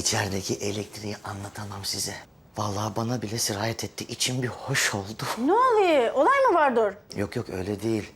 İçerideki elektriği anlatamam size. Vallahi bana bile sirayet etti. İçim bir hoş oldu. Ne oluyor? Olay mı vardır? Yok yok öyle değil.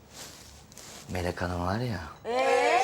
Melek Hanım var ya. Ee?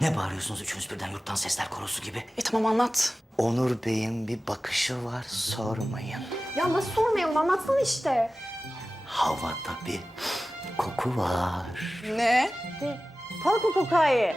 Ne bağırıyorsunuz üçünüz birden yurttan sesler korosu gibi? E tamam anlat. Onur Bey'in bir bakışı var sormayın. Ya nasıl sormayalım anlatsana işte. Havada bir koku var. Ne? Palko kokayı.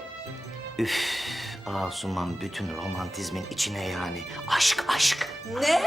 Üf Asuman bütün romantizmin içine yani. Aşk aşk. Ne?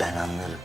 Ben anlarım.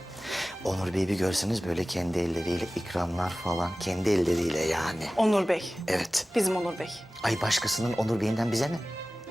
Onur Bey'i bir görseniz böyle kendi elleriyle ikramlar falan. Kendi elleriyle yani. Onur Bey. Evet. Bizim Onur Bey. Ay başkasının Onur Bey'inden bize ne?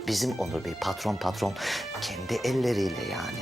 Bizim Onur Bey patron patron. Kendi elleriyle yani.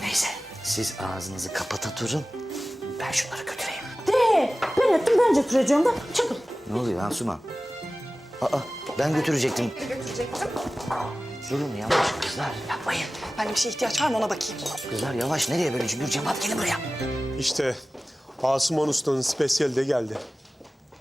Neyse siz ağzınızı kapata durun. Ben şunları götüreyim. De, ben ettim ben götüreceğim de. Çıkın. Ne oluyor Asuman? Aa ben götürecektim. Götürecektim. Durun yavaş kızlar yapmayın. Ben bir şeye ihtiyaç var mı ona bakayım. Kızlar yavaş nereye böyle cümbür cemaat gelin buraya. İşte Asuman Usta'nın spesiyeli de geldi.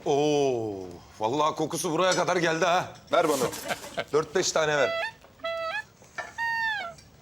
Oo, vallahi kokusu buraya kadar geldi ha. Ver bana. Dört beş tane ver.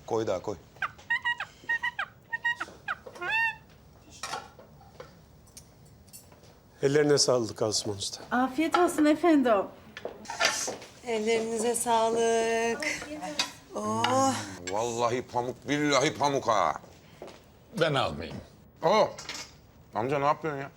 Koy daha koy. Ellerine sağlık Asuman Usta. Afiyet olsun efendim. Ellerinize sağlık. Vallahi pamuk, billahi pamuk ha. Ben almayayım. Aa, amca ne yapıyorsun ya?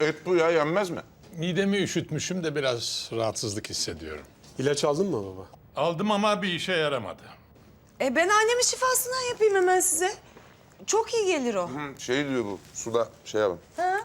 Et bu ya, yenmez mi? Midemi üşütmüşüm de biraz rahatsızlık hissediyorum. İlaç aldın mı baba? Aldım ama bir işe yaramadı. E ben annemin şifasından yapayım hemen size. Çok iyi gelir o. Hı, şey diyor bu, suda şey yapın.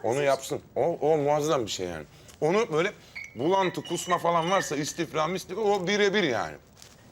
Onu yapsın. O, o muazzam bir şey yani. Onu böyle bulantı, kusma falan varsa istifra, mistifra o birebir yani.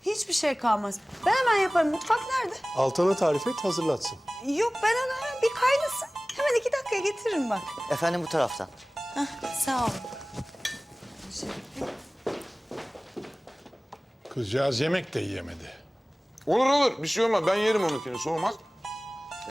Hiçbir şey kalmaz. Ben hemen yaparım. Mutfak nerede? Altan'a tarif et hazırlatsın. Yok ben onu hemen bir kaynasın. Hemen iki dakikaya getiririm bak. Efendim bu taraftan. Sağ ol. Kızcağız yemek de yiyemedi. Olur olur, bir şey olmaz. Ben yerim onunkini, soğumaz.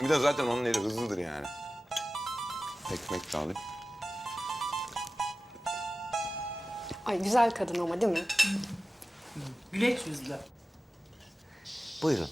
Bir de zaten onun eli hızlıdır yani. Ekmek de alayım. Ay güzel kadın ama değil mi? Buyurun.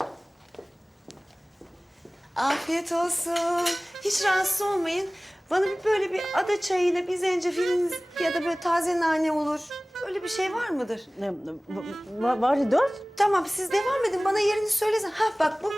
Afiyet olsun. Hiç rahatsız olmayın. Bana bir böyle bir ada çayıyla bir zencefiliniz ya da böyle taze nane olur. Öyle bir şey var mıdır? Ne, ne- var, var dört. Tamam siz devam edin. Bana yerini söylesin. Ha bak bu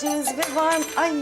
cazibe var mı? Ay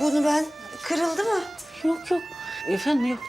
bunu ben kırıldı mı? Yok yok. Efendim yok.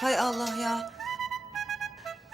Hay Allah ya.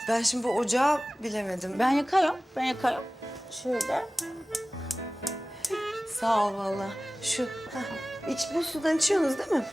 Ben şimdi bu ocağı bilemedim. Ben yıkayım, ben yıkayım. Şöyle. Sağ ol vallahi. Şu hah, iç bu sudan içiyorsunuz değil mi?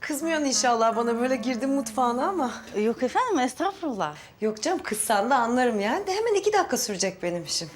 Kızmıyorsun inşallah bana böyle girdim mutfağına ama. Yok efendim estağfurullah. Yok canım kızsan da anlarım yani. De hemen iki dakika sürecek benim işim.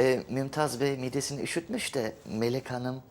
Ee, Mümtaz Bey midesini üşütmüş de Melek Hanım...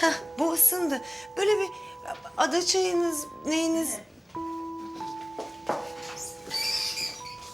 Hah bu ısındı. Böyle bir ada çayınız neyiniz?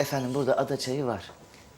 Efendim burada ada çayı var.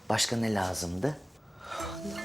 Başka ne lazımdı?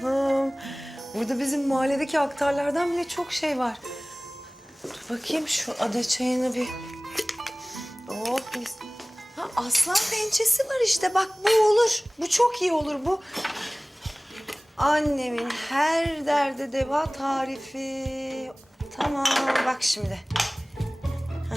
Anam, burada bizim mahalledeki aktarlardan bile çok şey var. Dur bakayım şu ada çayını bir... Oh mis. Ha, aslan pençesi var işte bak bu olur. Bu çok iyi olur bu. Annemin her derde deva tarifi. Tamam bak şimdi. Hah.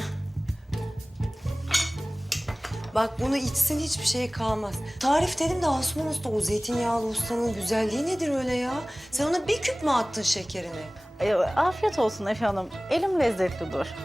Bak bunu içsin hiçbir şey kalmaz. Tarif dedim de Asuman Usta o zeytinyağlı ustanın güzelliği nedir öyle ya? Sen ona bir küp mü attın şekerini? Ee, afiyet olsun efendim. Elim lezzetlidir.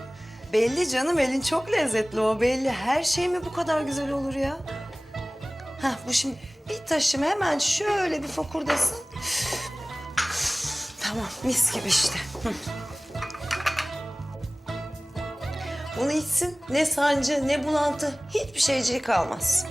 Belli canım elin çok lezzetli o belli. Her şey mi bu kadar güzel olur ya? Hah bu şimdi bir taşım hemen şöyle bir fokurdasın. Tamam mis gibi işte. Bunu içsin ne sancı ne bulantı hiçbir şeyciği kalmaz.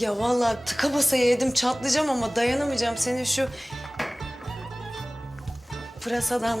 Ya vallahi tıka basa yedim çatlayacağım ama dayanamayacağım senin şu pırasadan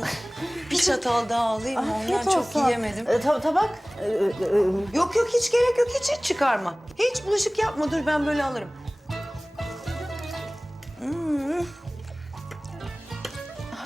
bir çatal daha alayım mı? Ondan çok yiyemedim. Ee, ta- tabak. Ee, e, Yok yok hiç gerek yok hiç hiç çıkarma. Hiç bulaşık yapma dur ben böyle alırım.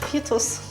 Afiyet olsun.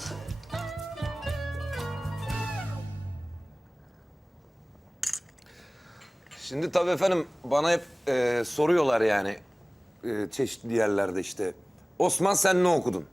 Şimdi tabii efendim bana hep e, soruyorlar yani e, çeşitli yerlerde işte. Osman sen ne okudun?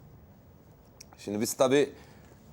Şimdi biz tabii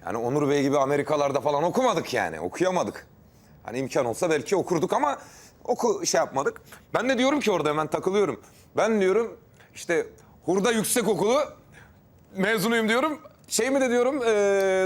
yani Onur Bey gibi Amerikalarda falan okumadık yani. Okuyamadık. Hani imkan olsa belki okurduk ama oku şey yapmadık. Ben de diyorum ki orada hemen takılıyorum. Ben diyorum işte Hurda Yüksek Okulu mezunuyum diyorum. Şey mi de diyorum e,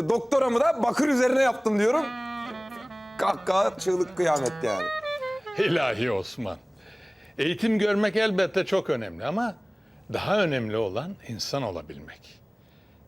doktoramı da bakır üzerine yaptım diyorum. Kahkaha çığlık kıyamet yani. İlahi Osman. Eğitim görmek elbette çok önemli ama daha önemli olan insan olabilmek.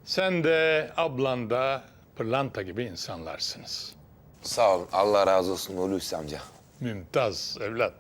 Sen de ablan da pırlanta gibi insanlarsınız. Sağ olun. Allah razı olsun Hulusi amca. Mümtaz evlat.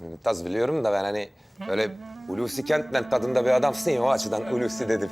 Mümtaz biliyorum da ben hani böyle Hulusi Kentmen tadında bir adamsın ya o açıdan Hulusi dedim.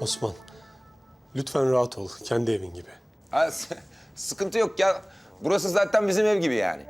Osman, lütfen rahat ol. Kendi evin gibi. Ha, sıkıntı yok ya. Burası zaten bizim ev gibi yani.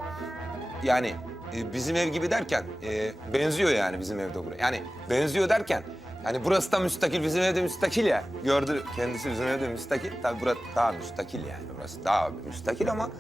Yani e, bizim ev gibi derken e, benziyor yani bizim evde buraya. Yani benziyor derken yani burası da müstakil, bizim evde müstakil ya. Gördü kendisi bizim evde müstakil. Tabii burası daha müstakil yani. Burası daha müstakil ama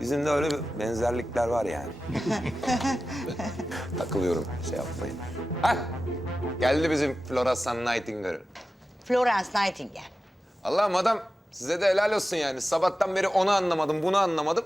bizim de öyle bir benzerlikler var yani. Takılıyorum şey yapmayın. Hah geldi bizim Florasan Nightingale. Florence Nightingale. Allah'ım adam size de helal olsun yani. Sabahtan beri onu anlamadım, bunu anlamadım.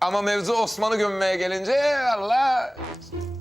Ama mevzu Osman'ı gömmeye gelince Allah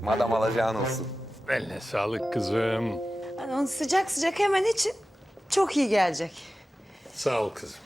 madam alacağın olsun. Eline sağlık kızım. Yani onu sıcak sıcak hemen için çok iyi gelecek. Sağ ol kızım.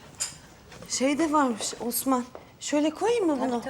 Şey de varmış Osman. Şöyle koyayım mı bunu?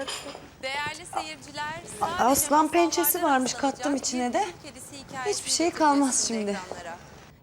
Değerli seyirciler, aslan pençesi masallardan varmış, kattım rastlanacak içine bir de. Türk kedisi hikayesi Hiçbir şey kalmaz şimdi. ekranlara.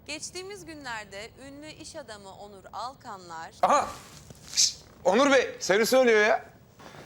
Geçtiğimiz günlerde ünlü iş adamı Onur Alkanlar Aha! Şşt! Onur Bey seni söylüyor ya.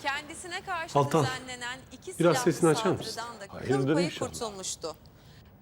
kendisine karşı Altan, düzenlenen iki biraz silahlı sesini açar mısın? saldırıdan da Hayırdır kıl payı inşallah. kurtulmuştu.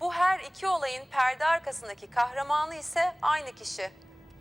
Bu her iki olayın perde arkasındaki kahramanı ise aynı kişi.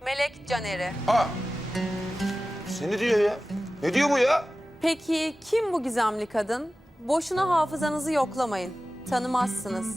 Melek Caner'i. Aa! Seni diyor ya. Ne diyor bu ya? Peki kim bu gizemli kadın? Boşuna hafızanızı yoklamayın. Tanımazsınız.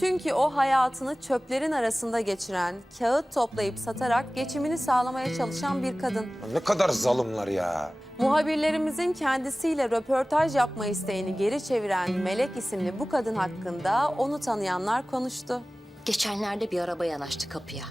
Çünkü o hayatını çöplerin arasında geçiren, kağıt toplayıp satarak geçimini sağlamaya çalışan bir kadın. Ne kadar zalimler ya. Muhabirlerimizin kendisiyle röportaj yapma isteğini geri çeviren Melek isimli bu kadın hakkında onu tanıyanlar konuştu. Geçenlerde bir araba yanaştı kapıya.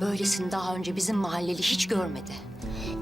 Böylesini daha önce bizim mahalleli hiç görmedi.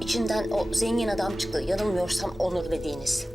İçinden o zengin adam çıktı. Yanılmıyorsam Onur dediğiniz.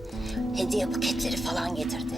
Hediye paketleri falan getirdi.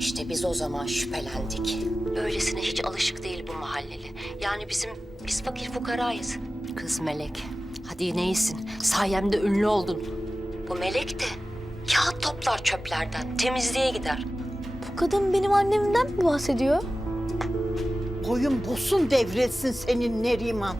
İşte biz o zaman şüphelendik. Böylesine hiç alışık değil bu mahalleli. Yani bizim, biz fakir fukarayız. Kız Melek, hadi neysin? Sayemde ünlü oldun. Bu Melek de kağıt toplar çöplerden, temizliğe gider. Bu kadın benim annemden mi bahsediyor? Boyun bosun devretsin senin Neriman.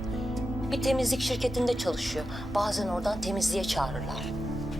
Bir temizlik şirketinde çalışıyor. Bazen oradan temizliğe çağırırlar.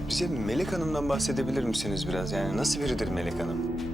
Bize Melek Hanım'dan bahsedebilir misiniz biraz? Yani nasıl biridir Melek Hanım?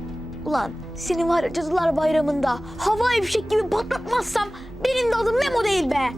Ulan seni var ya Cadılar Bayramı'nda hava fişek gibi patlatmazsam benim de adım Memo değil be.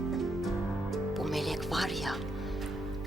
Bu melek var ya,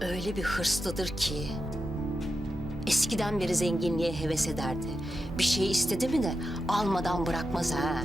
öyle bir hırslıdır ki... Eskiden beri zenginliğe heves ederdi. Bir şey istedi mi de almadan bırakmaz ha.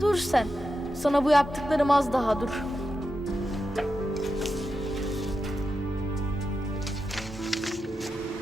Dur sen. Sana bu yaptıklarım az daha dur.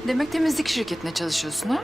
Demek temizlik şirketine çalışıyorsun ha?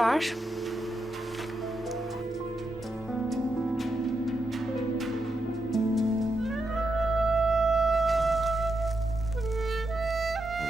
Süper.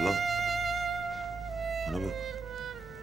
Allah. Bana bak.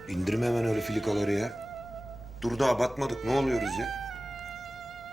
İndirme hemen öyle filikaları ya. Dur daha batmadık. Ne oluyoruz ya?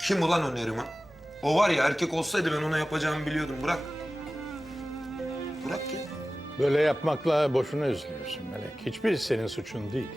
Kim ulan o Neriman? O var ya erkek olsaydı ben ona yapacağımı biliyordum. Bırak. Bırak ya. Böyle yapmakla boşuna üzülüyorsun Melek. Hiçbir senin suçun değil.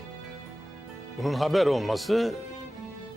Bunun haber olması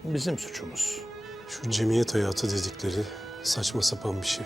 bizim suçumuz. Şu cemiyet hayatı dedikleri saçma sapan bir şey.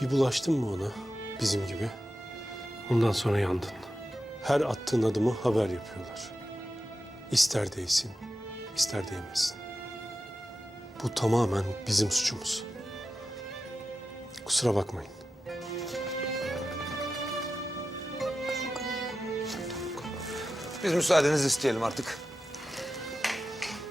Bir bulaştın mı ona bizim gibi? Ondan sonra yandın. Her attığın adımı haber yapıyorlar. İster değsin, ister değmesin. Bu tamamen bizim suçumuz. Kusura bakmayın. Biz müsaadenizi isteyelim artık.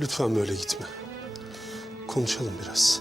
Lütfen böyle gitme. Konuşalım biraz.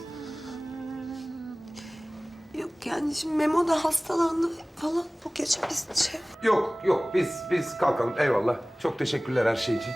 Yok yani şimdi Memo da hastalandı falan. Bu gece biz şey... Yok yok biz biz kalkalım eyvallah. Çok teşekkürler her şey için.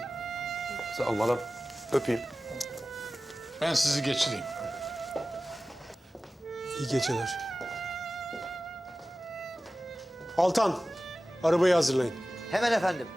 Sağ ol madem. Öpeyim. Ben sizi geçireyim. İyi geceler. Altan, arabayı hazırlayın. Hemen efendim.